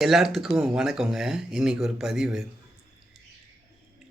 எல்லாத்துக்கும் வணக்கங்க. இன்னைக்கு ஒரு பதிவு.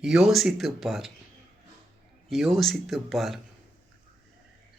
யோசித்து பார். யோசித்து பார்.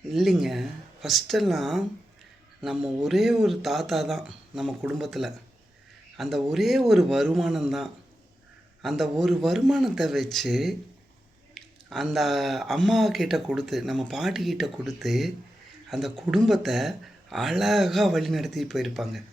இல்லைங்க. ஃபஸ்ட்டெல்லாம் நம்ம ஒரே ஒரு தாத்தா தான் நம்ம குடும்பத்தில். அந்த ஒரே ஒரு வருமானம் தான். அந்த ஒரு வருமானத்தை வச்சு அந்த அம்மாக்கிட்ட கொடுத்து நம்ம பாட்டிக்கிட்ட கொடுத்து அந்த குடும்பத்தை அழகாக வழிநடத்தி போயிருப்பாங்க.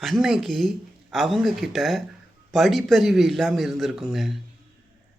அன்னைக்கு அவங்கக்கிட்ட படிப்பறிவு இல்லாமல் இருந்திருக்குங்க.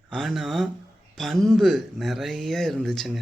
ஆனால் பண்பு நிறைய இருந்துச்சுங்க.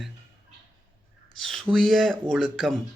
சுய ஒழுக்கம்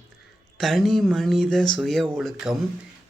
தனி மனித சுய ஒழுக்கம்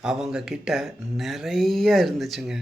அவங்கக்கிட்ட நிறைய இருந்துச்சுங்க.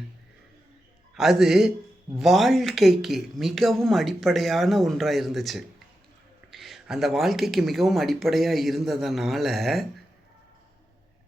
அது வாழ்க்கைக்கு மிகவும் அடிப்படையான ஒன்றாக இருந்துச்சு. அந்த வாழ்க்கைக்கு மிகவும் அடிப்படையாக இருந்ததுனால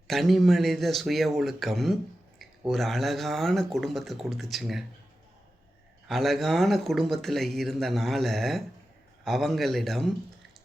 தனி மனித சுய ஒழுக்கம் ஒரு அழகான குடும்பத்தை கொடுத்துச்சுங்க. அழகான குடும்பத்தில் இருந்தனால அவங்களிடம்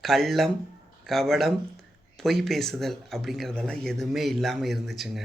கள்ளம் கபடம் பொய் பேசுதல் அப்படிங்கிறதெல்லாம் எதுவுமே இல்லாமல் இருந்துச்சுங்க.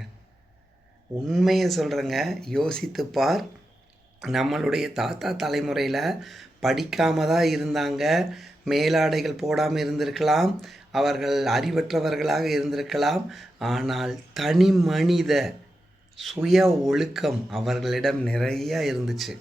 உண்மையை சொல்கிறேங்க யோசித்து பார். நம்மளுடைய தாத்தா தலைமுறையில் படிக்காம தான் இருந்தாங்க. மேலாடைகள் போடாமல் இருந்திருக்கலாம். அவர்கள் அறிவற்றவர்களாக இருந்திருக்கலாம். ஆனால் தனி மனித சுய ஒழுக்கம் அவர்களிடம் நிறைய இருந்துச்சு.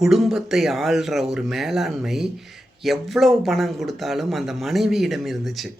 குடும்பத்தை ஆள்ற ஒரு மேலாண்மை எவ்வளவு பணம் கொடுத்தாலும் அந்த மனைவியிடம் இருந்துச்சு.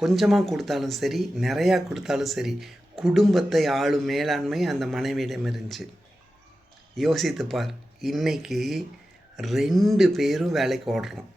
கொஞ்சமாக கொடுத்தாலும் சரி நிறையா கொடுத்தாலும் சரி குடும்பத்தை ஆளும் மேலாண்மை அந்த மனைவியிடம் இருந்துச்சு. யோசித்து பார் இன்னைக்கு ரெண்டு பேரும் வேலைக்கு ஓடுறோம்.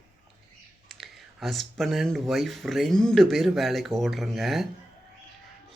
ஹஸ்பண்ட் அண்ட் ஒய்ஃப் ரெண்டு பேரும் வேலைக்கு ஓடுறோங்க.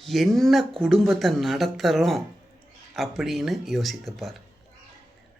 என்ன குடும்பத்தை நடத்துகிறோம் அப்படின்னு யோசித்துப்பார்.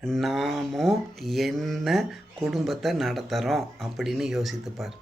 நாமும் என்ன குடும்பத்தை நடத்துகிறோம் அப்படின்னு யோசித்துப்பார்.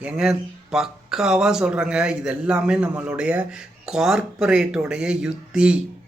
ஏங்க பக்காவாக சொல்கிறாங்க இது எல்லாமே நம்மளுடைய கார்ப்பரேட்டோடைய யுத்தி.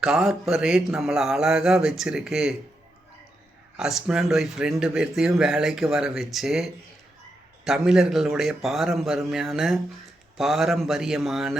கார்ப்பரேட் நம்மளை அழகாக வச்சுருக்கு. ஹஸ்பண்ட் அண்ட் ஒய்ஃப் ரெண்டு பேர்த்தையும் வேலைக்கு வர வச்சு தமிழர்களுடைய பாரம்பரியமான பாரம்பரியமான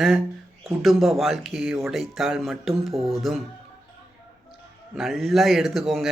குடும்ப வாழ்க்கையை உடைத்தால் மட்டும் போதும். நல்லா எடுத்துக்கோங்க.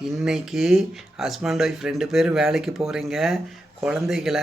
இன்னைக்கு ஹஸ்பண்ட் ஒய்ஃப் ரெண்டு பேரும் வேலைக்கு போகிறீங்க குழந்தைகளை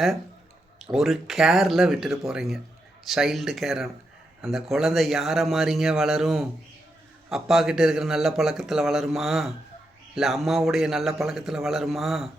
ஒரு கேரில் விட்டுட்டு போகிறீங்க சைல்டு கேர் அந்த குழந்தை யாரை மாதிரிங்க வளரும்? அப்பா கிட்ட இருக்கிற நல்ல பழக்கத்தில் வளருமா? இல்லை அம்மாவுடைய நல்ல பழக்கத்தில் வளருமா?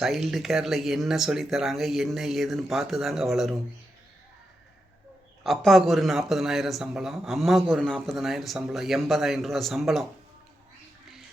சைல்டு கேரில் என்ன சொல்லித் தராங்க என்ன ஏதுன்னு பார்த்து தாங்க வளரும். அப்பாவுக்கு ஒரு நாற்பதனாயிரம் சம்பளம் அம்மாவுக்கு ஒரு நாற்பதனாயிரம் சம்பளம் எண்பதாயிரம் ரூபா சம்பளம்.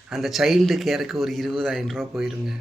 அந்த சைல்டு கேருக்கு ஒரு இருபதாயிரம் ரூபா போயிடுங்க.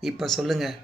இப்போ சொல்லுங்கள்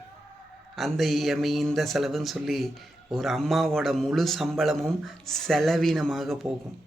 அந்த இஎம்ஐ இந்த செலவுன்னு சொல்லி ஒரு அம்மாவோட முழு சம்பளமும் செலவீனமாக போகும்.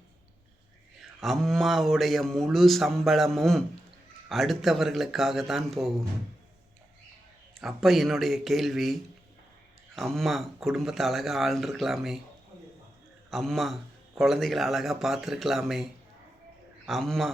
அம்மாவுடைய முழு சம்பளமும் அடுத்தவர்களுக்காக தான் போகும். அப்போ என்னுடைய கேள்வி அம்மா குடும்பத்தை அழகாக ஆழ்ந்துருக்கலாமே அம்மா குழந்தைகளை அழகாக பார்த்துருக்கலாமே? அம்மா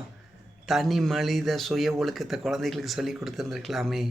தனி மனித சுய ஒழுக்கத்தை குழந்தைகளுக்கு சொல்லி கொடுத்துருந்துருக்கலாமே?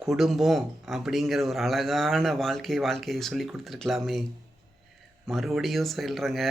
குடும்பம் அப்படிங்கிற ஒரு அழகான வாழ்க்கை வாழ்க்கையை சொல்லி கொடுத்துருக்கலாமே? மறுபடியும் சொல்கிறேங்க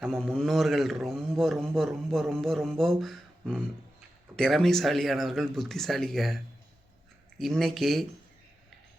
நம்ம முன்னோர்கள் ரொம்ப ரொம்ப ரொம்ப ரொம்ப ரொம்ப திறமைசாலியானவர்கள் புத்திசாலிக இன்னைக்கு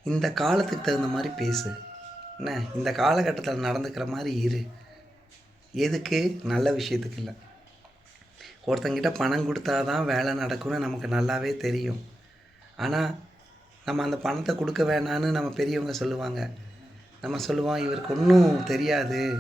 இந்த காலத்துக்கு தகுந்த மாதிரி பேசு. என்ன? இந்த காலகட்டத்தில் நடந்துக்கிற மாதிரி இரு. எதுக்கு? நல்ல விஷயத்துக்கு இல்லை. ஒருத்தங்கிட்ட பணம் கொடுத்தா தான் வேலை நடக்கும்னு நமக்கு நல்லாவே தெரியும். ஆனால் நம்ம அந்த பணத்தை கொடுக்க வேணான்னு நம்ம பெரியவங்க சொல்லுவாங்க. நம்ம சொல்லுவோம் இவருக்கு ஒன்றும் தெரியாது.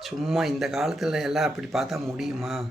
சும்மா இந்த காலத்தில் எல்லாம் அப்படி பார்த்தா முடியுமா?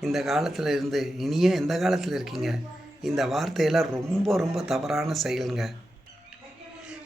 இந்த காலத்தில் இருந்து இனியும் எந்த காலத்தில் இருக்கீங்க? இந்த வார்த்தையெல்லாம் ரொம்ப ரொம்ப தவறான செயலுங்க.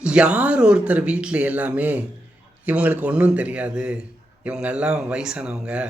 யார் ஒருத்தர் வீட்டில் எல்லாமே இவங்களுக்கு ஒன்றும் தெரியாது. இவங்க எல்லாம் வயசானவங்க.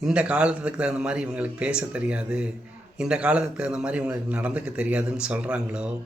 இந்த காலத்துக்கு தகுந்த மாதிரி இவங்களுக்கு பேச தெரியாது. இந்த காலத்துக்கு தகுந்த மாதிரி இவங்களுக்கு நடந்துக்க தெரியாதுன்னு சொல்கிறாங்களோ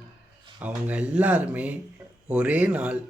அவங்க எல்லாருமே ஒரே நாள்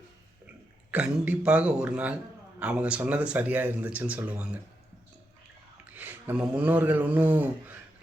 கண்டிப்பாக ஒரு நாள் அவங்க சொன்னது சரியாக இருந்துச்சுன்னு சொல்லுவாங்க. நம்ம முன்னோர்கள் இன்னும்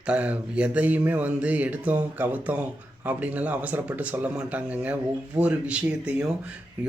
த எதையுமே வந்து எடுத்தோம் கவுத்தோம் அப்படின்னலாம் அவசரப்பட்டு சொல்ல மாட்டாங்கங்க. ஒவ்வொரு விஷயத்தையும்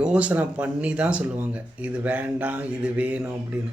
யோசனை பண்ணி தான் சொல்லுவாங்க. இது வேண்டாம் இது வேணும் அப்படின்னு.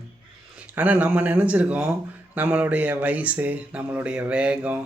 ஆனால் நம்ம நினச்சிருக்கோம் நம்மளுடைய வயசு நம்மளுடைய வேகம்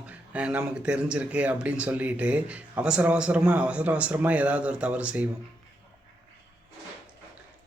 நமக்கு தெரிஞ்சிருக்கு அப்படின்னு சொல்லிட்டு அவசர அவசரமாக அவசர அவசரமாக ஏதாவது ஒரு தவறு செய்வோம்.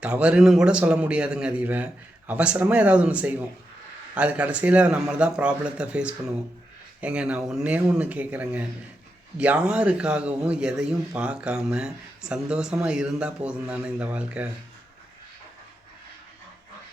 தவறுன்னு கூட சொல்ல முடியாதுங்க அது இவன். அவசரமாக ஏதாவது ஒன்று செய்வோம். அது கடைசியில் நம்ம தான் ப்ராப்ளத்தை ஃபேஸ் பண்ணுவோம். ஏங்க நான் ஒன்றே ஒன்று கேட்குறேங்க யாருக்காகவும் எதையும் பார்க்காம சந்தோஷமாக இருந்தால் போதும் தானே இந்த வாழ்க்கை?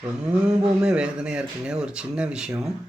ரொம்பவுமே வேதனையாக இருக்குங்க. ஒரு சின்ன விஷயம்.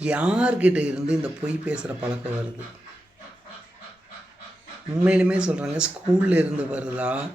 யார்கிட்ட இருந்து இந்த பொய் பேசுகிற பழக்கம் வருது? உண்மையிலுமே சொல்கிறாங்க ஸ்கூல்ல இருந்து வருதா?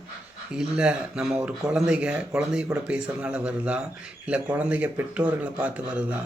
இல்லை நம்ம ஒரு குழந்தைங்க குழந்தைங்க கூட பேசுகிறதுனால வருதா? இல்லை குழந்தைங்க பெற்றோர்களை பார்த்து வருதா?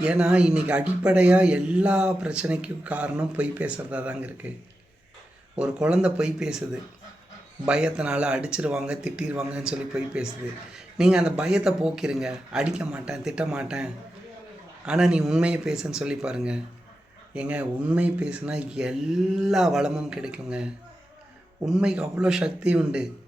ஏன்னா இன்றைக்கி அடிப்படையாக எல்லா பிரச்சனைக்கும் காரணம் பொய் பேசுகிறதா தாங்க இருக்குது ஒரு குழந்தை பொய் பேசுது. பயத்தினால அடிச்சிருவாங்க திட்டிடுவாங்கன்னு சொல்லி பொய் பேசுது. நீங்கள் அந்த பயத்தை போக்கிருங்க. அடிக்க மாட்டேன் திட்ட மாட்டேன். ஆனால் நீ உண்மையை பேசுன்னு சொல்லி பாருங்கள் ஏங்க உண்மை பேசுனா எல்லா வளமும் கிடைக்குங்க. உண்மைக்கு அவ்வளோ சக்தி உண்டு.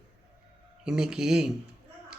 இன்னைக்கு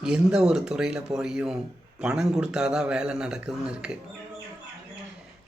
எந்த ஒரு துறையில் போயும் பணம் கொடுத்தாதான் வேலை நடக்குதுன்னு இருக்குது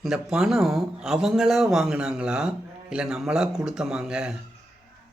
இந்த பணம் அவங்களா வாங்கினாங்களா? இல்லை நம்மளாக கொடுத்தமாங்க?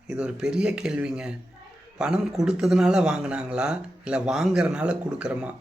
இது ஒரு பெரிய கேள்விங்க. பணம் கொடுத்ததுனால வாங்கினாங்களா? இல்லை வாங்குறனால கொடுக்குறோமா?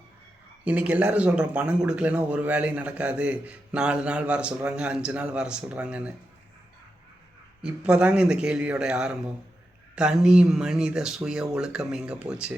இன்றைக்கி எல்லோரும் சொல்கிறோம் பணம் கொடுக்கலன்னா ஒரு வேலையும் நடக்காது. நாலு நாள் வர சொல்கிறாங்க அஞ்சு நாள் வர சொல்கிறாங்கன்னு இப்போ தாங்க இந்த கேள்வியோட ஆரம்பம். தனி மனித சுய ஒழுக்கம் எங்கே போச்சு?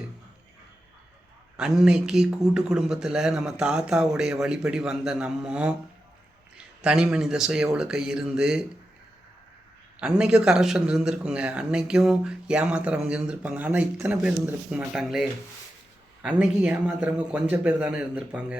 அன்னைக்கு கூட்டு குடும்பத்தில் நம்ம தாத்தாவுடைய வழிபடி வந்த நம்ம தனி மனித சுய ஒழுக்கம் இருந்து அன்னைக்கும் கரப்ஷன் இருந்திருக்குங்க. அன்னைக்கும் ஏமாத்துறவங்க இருந்திருப்பாங்க. ஆனால் இத்தனை பேர் இருந்திருக்க மாட்டாங்களே. அன்னைக்கு ஏமாத்துறவங்க கொஞ்சம் பேர் தானே இருந்திருப்பாங்க.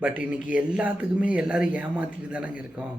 பட் இன்னைக்கு எல்லாத்துக்குமே எல்லோரும் ஏமாத்திட்டு தானேங்க இருக்கோம்.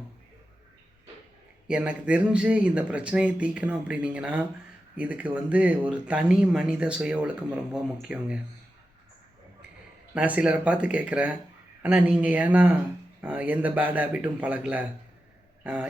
எனக்கு தெரிஞ்சு இந்த பிரச்சனையை தீர்க்கணும் அப்படின்னீங்கன்னா இதுக்கு வந்து ஒரு தனி மனித சுய ஒழுக்கம் ரொம்ப முக்கியங்க. நான் சிலரை பார்த்து கேட்குறேன் ஆனால் நீங்கள் ஏன்னா எந்த பேட் ஹேபிட்டும் பழகலை?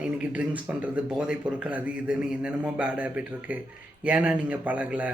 இன்றைக்கி ட்ரிங்க்ஸ் பண்ணுறது போதைப் பொருட்கள் அது இதுன்னு என்னென்னமோ பேட் ஹேபிட் இருக்குது ஏன்னா நீங்கள் பழகலை?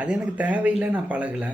அது எனக்கு தேவையில்லை நான் பழகலை.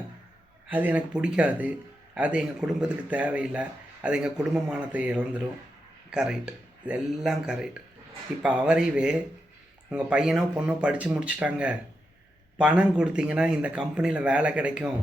அது எனக்கு பிடிக்காது. அது எங்கள் குடும்பத்துக்கு தேவையில்லை. அது எங்கள் குடும்பமானத்தை இழந்துடும் கரெக்ட் இதெல்லாம் கரெக்ட் இப்போ அவரையவே உங்கள் பையனோ பொண்ணோ படித்து முடிச்சிட்டாங்க. பணம் கொடுத்தீங்கன்னா இந்த கம்பெனியில் வேலை கிடைக்கும்.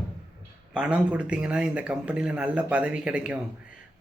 பணம் கொடுத்தீங்கன்னா இந்த கம்பெனியில் நல்ல பதவி கிடைக்கும்.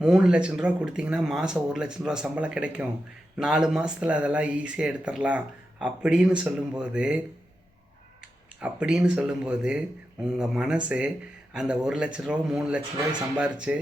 மூணு லட்சம் ரூபா கொடுத்தீங்கன்னா மாதம் ஒரு லட்சம் ரூபா சம்பளம் கிடைக்கும். நாலு மாதத்தில் அதெல்லாம் ஈஸியாக எடுத்துடலாம் அப்படின்னு சொல்லும்போது அப்படின்னு சொல்லும்போது உங்கள் மனசு அந்த ஒரு லட்ச ரூபா மூணு லட்ச ரூபாய் சம்பாரித்து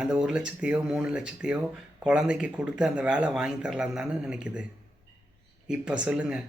அந்த ஒரு லட்சத்தையோ மூணு லட்சத்தையோ குழந்தைக்கு கொடுத்து அந்த வேலை வாங்கி தரலாம் தானே நினைக்குது? இப்போ சொல்லுங்கள்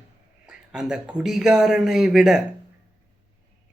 அந்த குடிகாரனை விட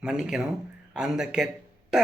மன்னிக்கணும். அந்த கெட்ட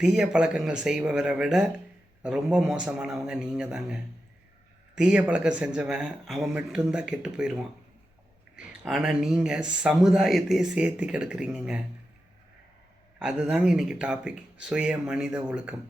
தீய பழக்கங்கள் செய்பவரை விட ரொம்ப மோசமானவங்க நீங்கள் தாங்க. தீய பழக்கம் செஞ்சவன் அவன் மட்டும்தான் கெட்டு போயிடுவான் ஆனால் நீங்கள் சமுதாயத்தையே சேர்த்து கெடுக்குறீங்கங்க. அதுதாங்க இன்றைக்கி டாபிக் சுய மனித ஒழுக்கம்.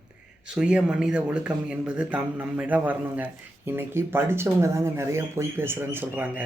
சுய மனித ஒழுக்கம் என்பது தம் நம்மிடம் வரணுங்க. இன்றைக்கி படித்தவங்க தாங்க நிறையா பொய் பேசுகிறேன்னு சொல்கிறாங்க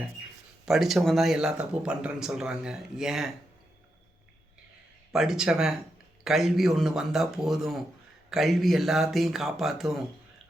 படித்தவங்க தான் எல்லா தப்பும் பண்ணுறேன்னு சொல்கிறாங்க ஏன்? படித்தவன் கல்வி ஒன்று வந்தால் போதும். கல்வி எல்லாத்தையும் காப்பாற்றும்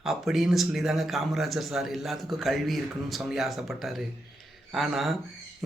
அப்படின்னு சொல்லி தாங்க காமராஜர் சார் எல்லாத்துக்கும் கல்வி இருக்கணும்னு சொல்லி ஆசைப்பட்டார். ஆனால்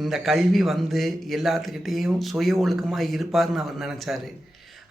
இந்த கல்வி வந்து எல்லாத்துக்கிட்டேயும் சுய ஒழுக்கமாக இருப்பார்னு அவர் நினச்சாரு.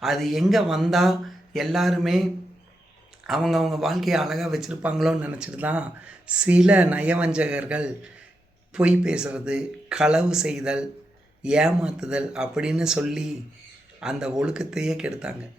அது எங்கே வந்தால் எல்லாருமே அவங்க அவங்க வாழ்க்கையை அழகாக வச்சுருப்பாங்களோன்னு நினச்சிட்டு தான் சில நயவஞ்சகர்கள் பொய் பேசுறது களவு செய்தல் ஏமாத்துதல் அப்படின்னு சொல்லி அந்த ஒழுக்கத்தையே கெடுத்தாங்க.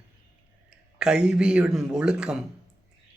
கல்வியின் ஒழுக்கம்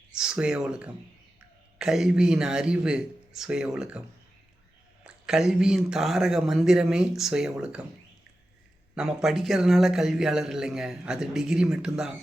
சுய ஒழுக்கம். கல்வியின் அறிவு சுய ஒழுக்கம். கல்வியின் தாரக மந்திரமே சுய ஒழுக்கம். நம்ம படிக்கிறதுனால கல்வியாளர் இல்லைங்க. அது டிகிரி மட்டும்தான்.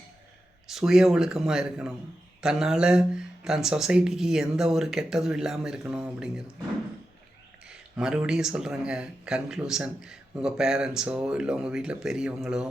சுய ஒழுக்கமாக இருக்கணும். தன்னால் தன் சொசைட்டிக்கு எந்த ஒரு கெட்டதும் இல்லாமல் இருக்கணும் அப்படிங்கிறது. மறுபடியும் சொல்கிறேங்க கன்க்ளூஷன் உங்கள் பேரண்ட்ஸோ இல்லை உங்கள் வீட்டில் பெரியவங்களோ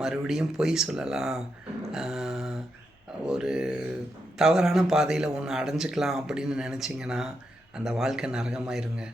மறுபடியும் பொய் சொல்லலாம். ஒரு தவறான பாதையில் ஒன்று அடைஞ்சிக்கலாம் அப்படின்னு நினச்சிங்கன்னா அந்த வாழ்க்கை நரகமாயிருங்க.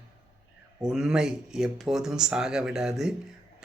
உண்மை எப்போதும் சாக விடாது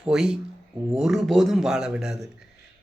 பொய் ஒருபோதும் வாழ விடாது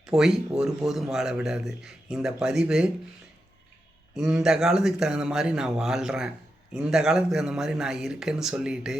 பொய் ஒருபோதும் வாழ விடாது. இந்த பதிவு இந்த காலத்துக்கு தகுந்த மாதிரி நான் வாழ்கிறேன் இந்த காலத்துக்கு தகுந்த மாதிரி நான் இருக்கேன்னு சொல்லிட்டு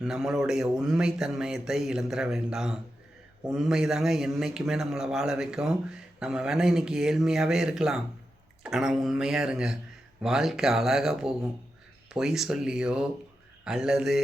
நம்மளுடைய உண்மைத்தன்மையத்தை இழந்துட வேண்டாம். உண்மை தாங்க என்றைக்குமே நம்மளை வாழ வைக்கும். நம்ம வேணால் இன்றைக்கி ஏழ்மையாகவே இருக்கலாம். ஆனால் உண்மையாக இருங்க. வாழ்க்கை அழகாக போகும். பொய் சொல்லியோ அல்லது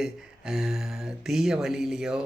தீய வழியிலையோ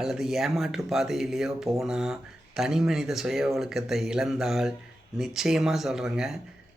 அல்லது ஏமாற்று பாதையிலையோ போனால் தனி மனித சுய ஒழுக்கத்தை இழந்தால் நிச்சயமாக சொல்கிறேங்க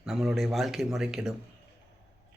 நம்மளுடைய வாழ்க்கை முறைக்கிடும்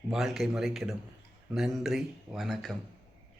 வாழ்க்கை முறைக்கிடும் நன்றி வணக்கம்.